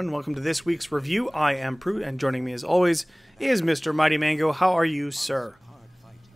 everyone. Welcome to this week's review. I am Proulx, and joining me as always is Mr. Mighty Mango. How are you, sir?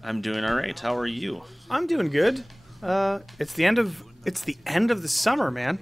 I'm doing all right. How are you? I'm doing good. Uh, it's the end of it's the end of the summer, man.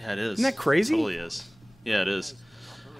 Yeah, it is. Isn't that crazy? It totally is. Yeah, it is.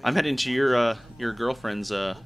I'm heading to your uh, your girlfriend's uh,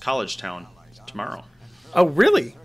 college town tomorrow. Oh, really?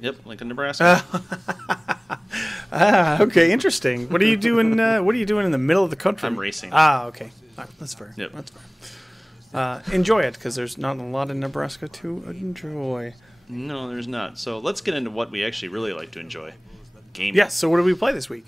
Yep, Lincoln, Nebraska. Ah, okay, interesting. What are you doing? Uh, what are you doing in the middle of the country? I'm racing. Ah, okay. Right, that's fair. Yep. That's fair. Uh, enjoy it because there's not a lot in Nebraska to enjoy. no, there's not. So let's get into what we actually really like to enjoy. Gaming. Yes. So what did we play this week?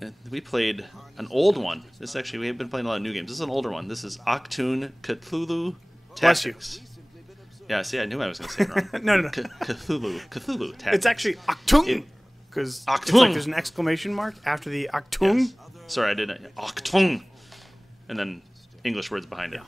Uh, We played an old one. This actually we have been playing a lot of new games. This is an older one. This is Octoon Cthulhu Bless you. Tactics. Yeah, see, I knew I was going to say it wrong. No, no, no. C- Cthulhu, Cthulhu Tactics. It's actually Achtung It- because Achtung. like there's an exclamation mark after the Achtung. Yes. Sorry, I didn't. Achtung. And then English words behind it.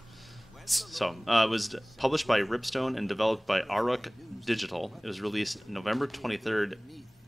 So, uh, it was published by Ripstone and developed by Auroch Digital. It was released November 23rd,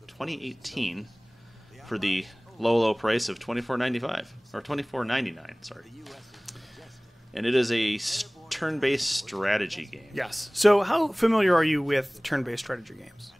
2018 for the low, low price of $24.95. Or $24.99, sorry. And it is a turn-based strategy game. Yes. So how familiar are you with turn-based strategy games?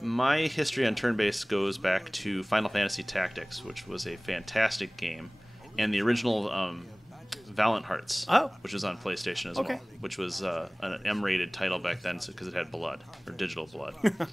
My history on turn based goes back to Final Fantasy Tactics, which was a fantastic game, and the original um, Vandal Hearts, Oh. which was on PlayStation as Okay. well, which was uh, an M rated title back then because it had blood, or digital blood.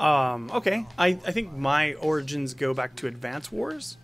Um, okay. I, I think my origins go back to Advance Wars,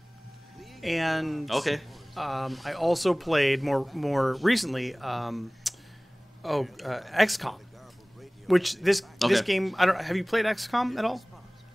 and okay. um, I also played more more recently. Um, oh, uh, XCOM, which this this game. I don't. Have you played XCOM at all?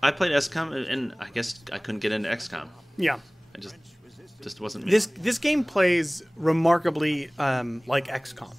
I played XCOM, and I guess I couldn't get into XCOM. Yeah. I just just wasn't me. This this game plays remarkably um, like XCOM.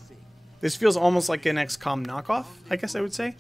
This feels almost like an XCOM knockoff, I guess I would say.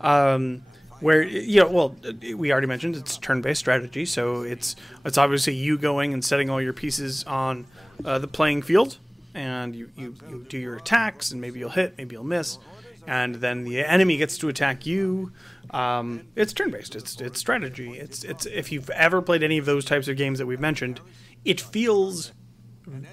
Um, where you know, well, we already mentioned it's turn-based strategy, so it's it's obviously you going and setting all your pieces on uh, the playing field, and you, you you do your attacks, and maybe you'll hit, maybe you'll miss, and then the enemy gets to attack you. Um, it's turn-based. It's it's strategy. It's it's if you've ever played any of those types of games that we've mentioned, it feels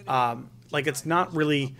um, like it's not really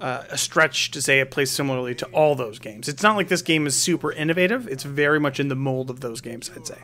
uh, a stretch to say it plays similarly to all those games. It's not like this game is super innovative. It's very much in the mold of those games, I'd say.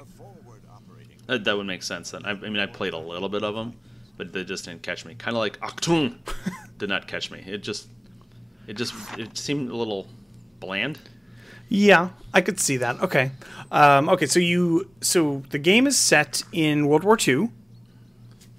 That, that would make sense then. I, I mean, I played a little bit of them, but they just didn't catch me. Kind of like Octoon did not catch me. It just, it just, it seemed a little bland. Yeah, I could see that. Okay, um, okay. So you, so the game is set in World War II,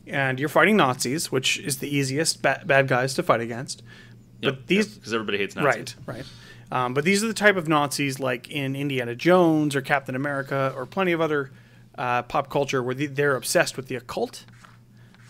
and you're fighting Nazis, which is the easiest ba- bad guys to fight against. But these, because everybody hates Nazis. Right, right. Um, but these are the type of Nazis like in Indiana Jones or Captain America or plenty of other uh, pop culture where they're obsessed with the occult.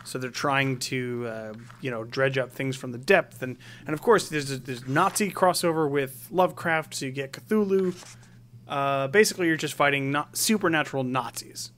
So they're trying to, uh, you know, dredge up things from the depth, and and of course there's a, there's Nazi crossover with Lovecraft, so you get Cthulhu. Uh, basically, you're just fighting not supernatural Nazis,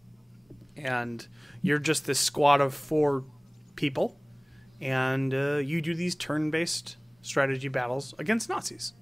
and you're just this squad of four people, and uh, you do these turn-based strategy battles against Nazis.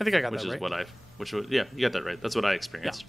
I think I got Which that right. Which is what I, which was, yeah, you got that right. That's what I experienced.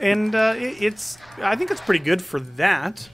and uh, it, it's I think it's pretty good for that.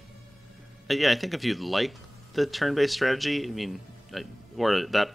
Uh, Yeah, I think if you like the turn-based strategy, I mean, or that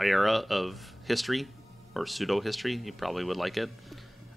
era of history or pseudo history, you probably would like it.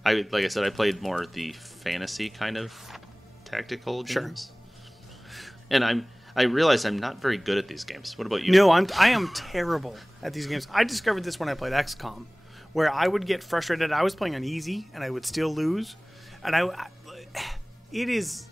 I like I said, I played more the fantasy kind of tactical Sure. games, and I'm I realize I'm not very good at these games. What about you? No, I'm I am terrible at these games. I discovered this when I played XCOM, where I would get frustrated. I was playing on easy and I would still lose, and I, I it is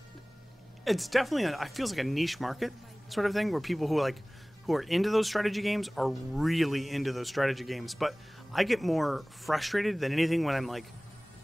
it's definitely a, it feels like a niche market sort of thing where people who are like who are into those strategy games are really into those strategy games. But I get more frustrated than anything when I'm like,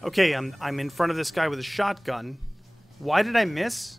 okay, I'm I'm in front of this guy with a shotgun. Why did I miss?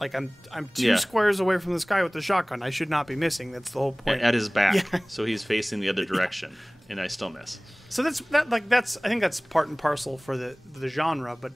Like I'm I'm two Yeah. squares away from this guy with the shotgun. I should not be missing. That's the whole point. at his back, Yeah. so he's facing the other direction, and I still miss. So that's that like that's I think that's part and parcel for the the genre, but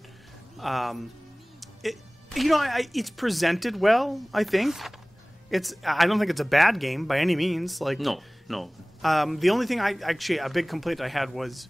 um, it you know I, I, it's presented well. I think it's I don't think it's a bad game by any means. Like No, no, um, the only thing I actually a big complaint I had was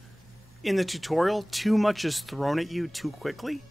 in the tutorial too much is thrown at you too quickly.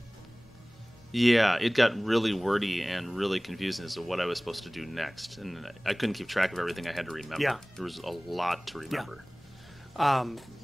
Yeah, it got really wordy and really confusing as to what I was supposed to do next, and I couldn't keep track of everything I had to remember. Yeah. there was a lot to remember.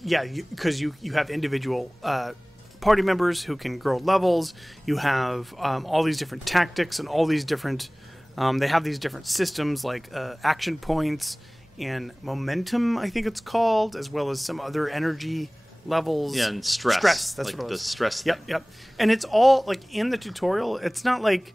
yeah, because you, you have individual uh, party members who can grow levels. You have um, all these different tactics and all these different. Um, they have these different systems like uh, action points and momentum, I think it's called, as well as some other energy levels. Yeah, and stress. Stress. That's like what it was. the stress. Yep, thing. yep. And it's all like in the tutorial. It's not like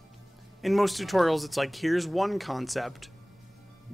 in most tutorials. It's like here's one concept,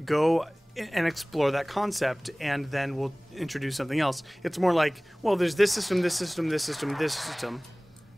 go and explore that concept, and then we'll introduce something else. It's more like, well, there's this system, this system, this system, this system,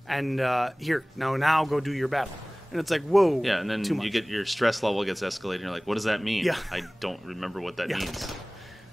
and uh, here now now go do your battle. And it's like, whoa. Yeah, and then you get your stress level gets escalated. and You're like, what does that mean? Yeah. I don't remember what that Yeah. means.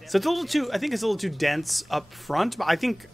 So it's a little too. I think it's a little too dense up front, but I think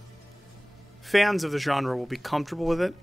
fans of the genre will be comfortable with it.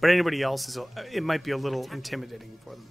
But anybody else is it might be a little intimidating for them.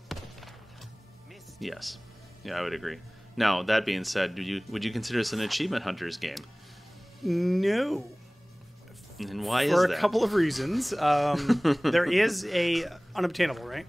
Yes, yeah, I would agree. Now that being said, do you would you consider this an achievement hunters game? No, And why for is a couple of reasons. Um, there is a unobtainable, right?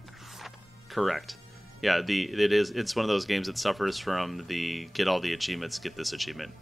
Correct. Yeah, the it is it's one of those games that suffers from the get all the achievements, get this achievement.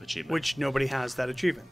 Achievement. Which nobody has that achievement.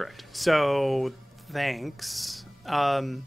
Correct. So thanks. Um,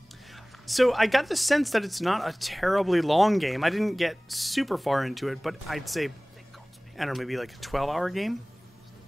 so I got the sense that it's not a terribly long game. I didn't get super far into it, but I'd say I don't know, maybe like a twelve-hour game.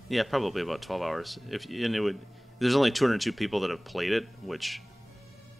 Yeah, probably about 12 hours. If and it would there's only 202 people that have played it, which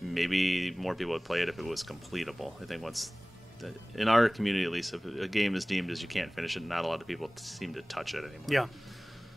maybe more people would play it if it was completable. I think once the, in our community at least if a game is deemed as you can't finish it, not a lot of people seem to touch it anymore. Yeah.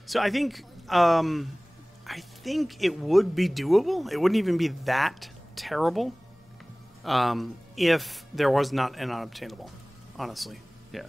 So I think um, I think it would be doable. It wouldn't even be that terrible um, if there was not an unobtainable. Honestly. Yeah,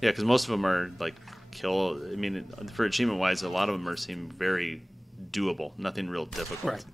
yeah, because most of them are like kill. I mean, for achievement wise, a lot of them are seem very doable. Nothing real difficult. Right.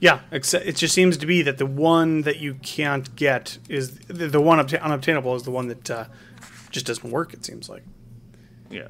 Yeah, except it just seems to be that the one that you can't get is the, the one obta- unobtainable is the one that uh, just doesn't work. It seems like. Yeah.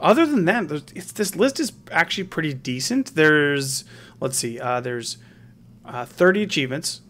Other than that, it's, this list is actually pretty decent. There's let's see, uh, there's uh, 30 achievements,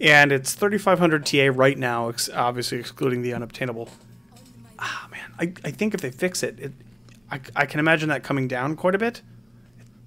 and it's 3,500 TA right now, ex- obviously excluding the unobtainable. Ah man, I, I think if they fix it, it I, I can imagine that coming down quite a bit.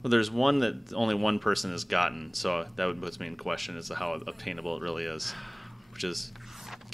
well, there's one that only one person has gotten, so that would puts me in question as to how obtainable it really is, which is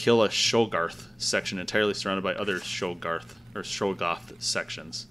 kill a Shogarth section entirely surrounded by other Shogarth or Shoggoth sections.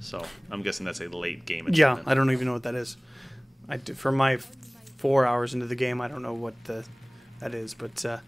So I'm guessing that's a late game Yeah. I don't even know what that is. I d- for my four hours into the game, I don't know what the that is, but uh,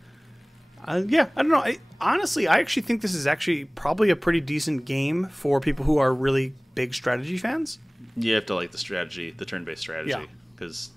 uh, yeah, I don't know. I, honestly, I actually think this is actually probably a pretty decent game for people who are really big strategy fans. You have to like the strategy, the turn-based strategy, Yeah. because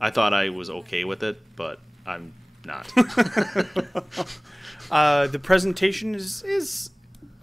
I thought I was okay with it, but I'm not. Uh, the presentation is is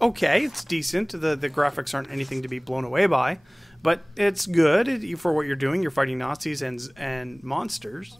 okay. It's decent. The the graphics aren't anything to be blown away by, but it's good it- for what you're doing. You're fighting Nazis and and monsters,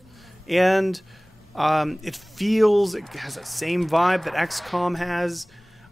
and um, it feels it has that same vibe that XCOM has.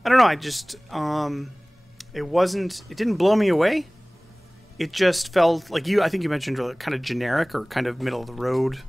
I don't know. I just um, it wasn't. It didn't blow me away. It just felt like you. I think you mentioned kind of generic or kind of middle of the road.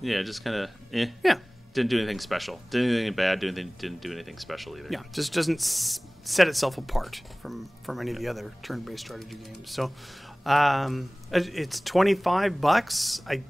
yeah, just kind of eh. Yeah. Didn't do anything special. Didn't do anything bad. Didn't anything, didn't do anything special either. yeah, just doesn't s- set itself apart from from any of the other turn-based strategy games. So, um, it's twenty five bucks. I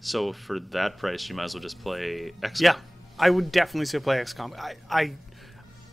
So for that price, you might as well just play XCOM. yeah, I would definitely say play XCOM. I I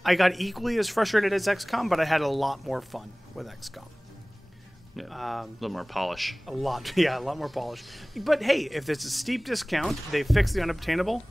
I got equally as frustrated as XCOM, but I had a lot more fun with XCOM. Yeah. Um, a little more polish. A lot, yeah, a lot more polish. But hey, if it's a steep discount, they fix the unobtainable,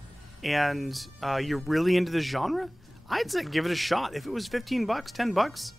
and uh, you're really into the genre, I'd say give it a shot. If it was fifteen bucks, ten bucks,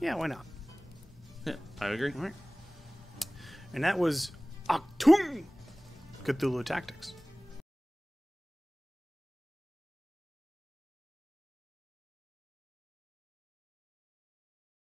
yeah, why not? Yeah, I agree. All right. And that was Achtung! Cthulhu Tactics.